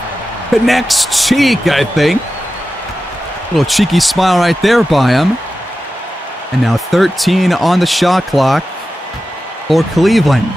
the next cheek, I think. Little cheeky smile right there by him. And now 13 on the shot clock for Cleveland.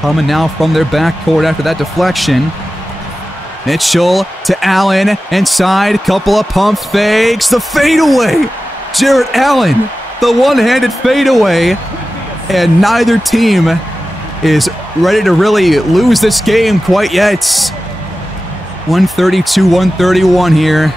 Coming now from their backcourt after that deflection. Mitchell to Allen, inside, couple of pump fakes, the fadeaway. Jarrett Allen, the one-handed fadeaway, and neither team is ready to really lose this game quite yet. 132-131 here.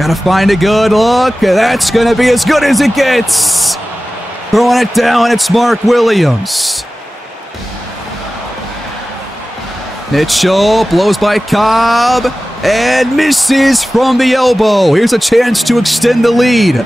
Gotta find a good look. That's gonna be as good as it gets. Throwing it down, it's Mark Williams. Mitchell blows by Cobb and misses from the elbow. Here's a chance to extend the lead.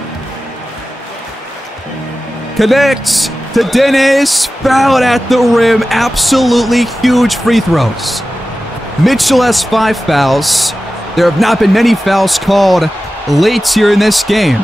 Connects to Dennis. Fouled at the rim. Absolutely huge free throws. Mitchell has five fouls. There have not been many fouls called late here in this game.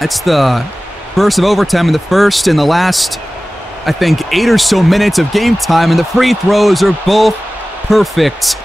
That's the first of overtime in the first and the last I think, eight or so minutes of game time, and the free throws are both perfect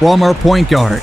from our point guard.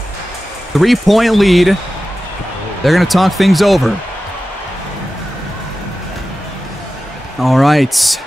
Three point lead. They're going to talk things over. All right.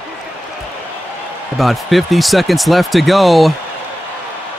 About 50 seconds left to go.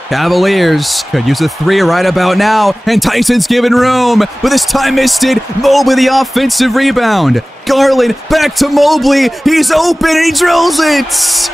Cavaliers could use a three right about now, and Tyson's given room, but this time missed it. Mobley the offensive rebound. Garland back to Mobley. He's open and he drills it.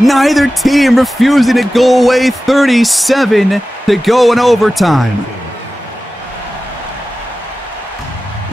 Neither team refusing to go away 37 to go in overtime.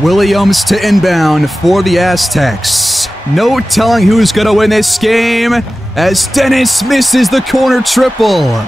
Williams to inbound for the Aztecs. No telling who's going to win this game as Dennis misses the corner triple.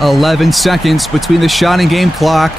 11 seconds between the shot and game clock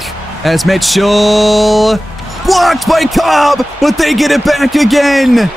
as Mitchell blocked by Cobb, but they get it back again.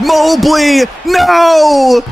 Mobley, no!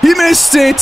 He missed it.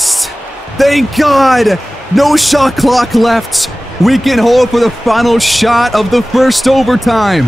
Thank God. No shot clock left. We can hold for the final shot of the first overtime.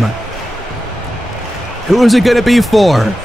Who is it going to be for?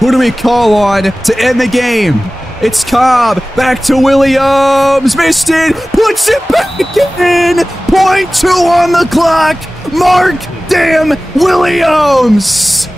Who do we call on to end the game? It's Cobb. Back to Williams. Missed it. Puts it back in. Point two on the clock. Mark Damn Williams.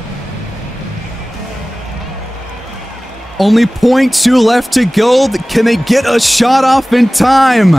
Only point two left to go. Can they get a shot off in time?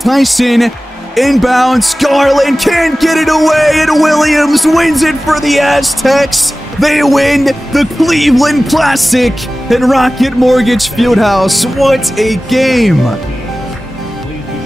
Tyson inbounds. Garland can't get it away, and Williams wins it for the Aztecs. They win the Cleveland Classic and Rocket Mortgage Fieldhouse. What a game!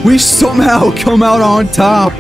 We somehow come out on top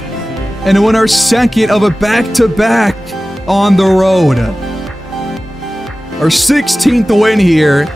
and win our second of a back-to-back -back on the road. Our 16th win here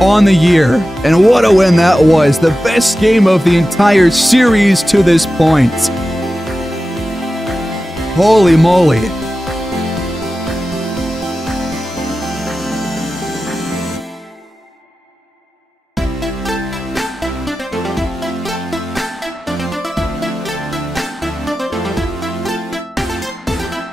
on the year. And what a win that was. The best game of the entire series to this point. Holy moly.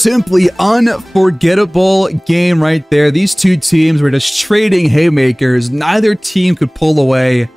Simply unforgettable game right there. These two teams were just trading haymakers. Neither team could pull away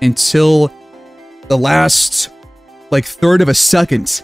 until the last like third of a second.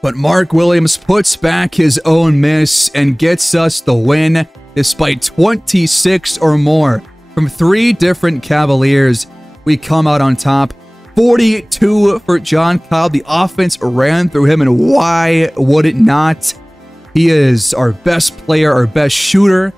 But Mark Williams puts back his own miss and gets us the win despite 26 or more from three different Cavaliers. We come out on top. 42 for John Cobb. The offense ran through him, and why would it not? He is our best player, our best shooter.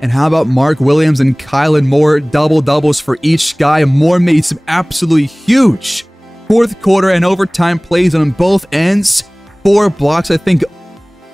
And how about Mark Williams and Kylan Moore? Double doubles for each guy. Moore made some absolutely huge fourth quarter and overtime plays on both ends. Four blocks, I think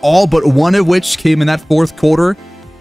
all but one of which came in that fourth quarter.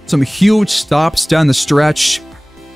Some huge stops down the stretch.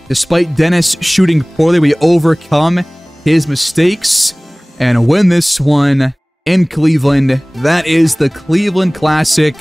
Despite Dennis shooting poorly, we overcome his mistakes and win this one in Cleveland. That is the Cleveland Classic.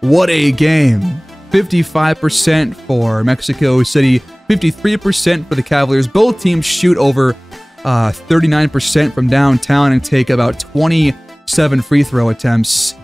What a game. 55% for Mexico City, 53% for the Cavaliers. Both teams shoot over 39% uh, from downtown and take about 27 free throw attempts.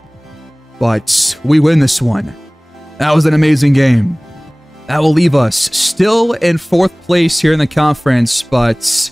But we win this one. That was an amazing game. That will leave us still in fourth place here in the conference, but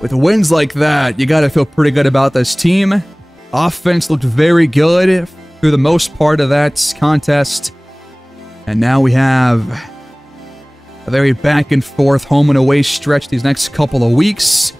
with wins like that, you got to feel pretty good about this team. Offense looked very good through the most part of that contest. And now we have a very back and forth home and away stretch these next couple of weeks.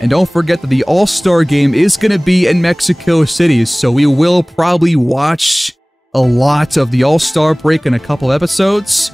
And don't forget that the All-Star game is going to be in Mexico City, so we will probably watch a lot of the All-Star break in a couple episodes.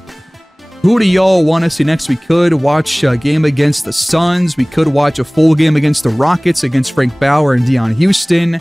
Who do y'all want to see next? We could watch a game against the Suns. We could watch a full game against the Rockets against Frank Bauer and Dion Houston.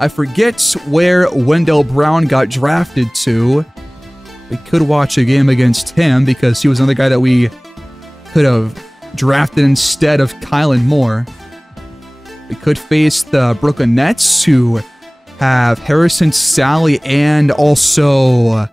I forget where Wendell Brown got drafted to. We could watch a game against him because he was another guy that we could have drafted instead of Kylan Moore. We could face the Brooklyn Nets, who have Harrison Sally and also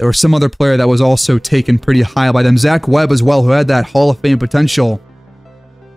was some other player that was also taken pretty high by them. Zach Webb as well, who had that Hall of Fame potential.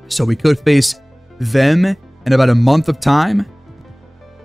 So we could face them in about a month of time.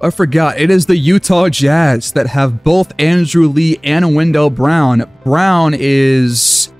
I forgot, it is the Utah Jazz that have both Andrew Lee and Wendell Brown. Brown is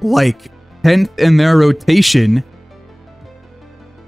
like 10th in their rotation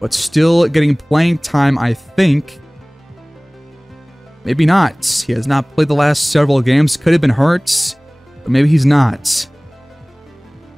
but still getting playing time, I think. Maybe not. He has not played the last several games. Could have been hurt, but maybe he's not.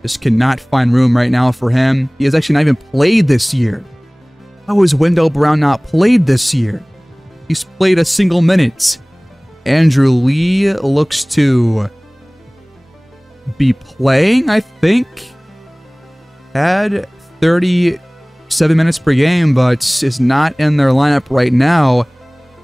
Just cannot find room right now for him. He has actually not even played this year. How has Wendell Brown not played this year? He's played a single minute. Andrew Lee looks to be playing, I think. Had 37 minutes per game, but is not in their lineup right now,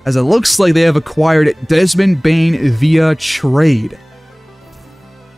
as it looks like they have acquired Desmond Bane via trade.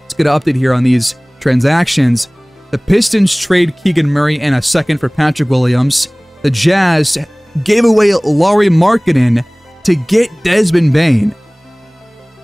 Let's get an update here on these transactions. The Pistons trade Keegan Murray and a second for Patrick Williams. The Jazz gave away Lauri Markkanen to get Desmond Bane.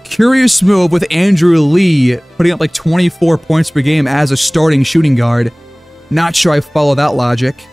Curious move with Andrew Lee putting up like 24 points per game as a starting shooting guard. Not sure I follow that logic.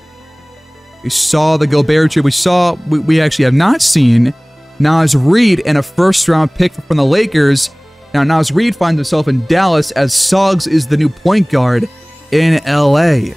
We saw the Gobert trade. We saw, we, we actually have not seen Naz Reid and a first round pick from the Lakers. Now, Naz Reid finds himself in Dallas as Suggs is the new point guard in LA.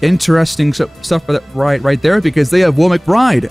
Interesting stuff for that right, right there because they have Will McBride.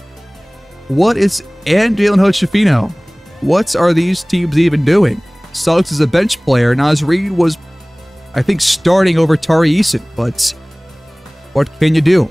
What is, and Jalen Hood What are these teams even doing? Suggs is a bench player. Naz Reid was, I think, starting over Tari Eason, but what can you do?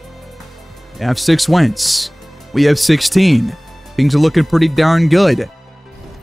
Have six wins. We have 16. Things are looking pretty darn good.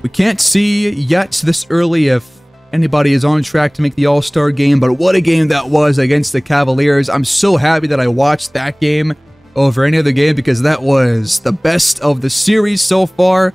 We can't see yet this early if anybody is on track to make the All-Star game, but what a game that was against the Cavaliers. I'm so happy that I watched that game over any other game because that was the best of the series so far.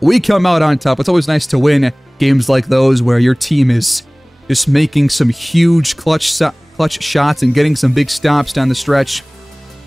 We come out on top. It's always nice to win games like those where your team is just making some huge clutch clutch shots and getting some big stops down the stretch.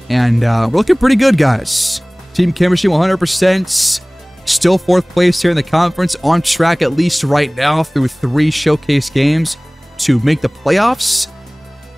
And uh, we're looking pretty good, guys. Team chemistry 100%. Still fourth place here in the conference. On track at least right now through three showcase games to make the playoffs.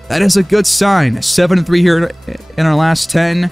That is a good sign. 7-3 here in our last 10.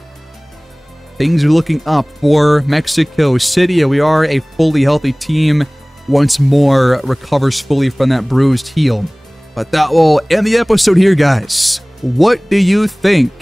Things are looking up for Mexico City. We are a fully healthy team once Moore recovers fully from that bruised heel. But that will end the episode here, guys. What do you think?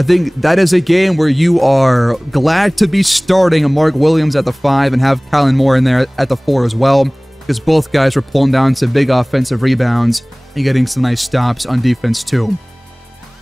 I think that is a game where you are glad to be starting a Mark Williams at the five and have Kylan Moore in there at the four as well, because both guys were pulling down some big offensive rebounds and getting some nice stops on defense too.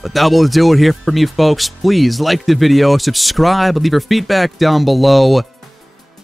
But that will do it here for me, folks. Please like the video, subscribe, leave your feedback down below.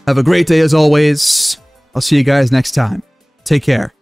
Have a great day as always. I'll see you guys next time. Take care.